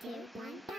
two, one, go!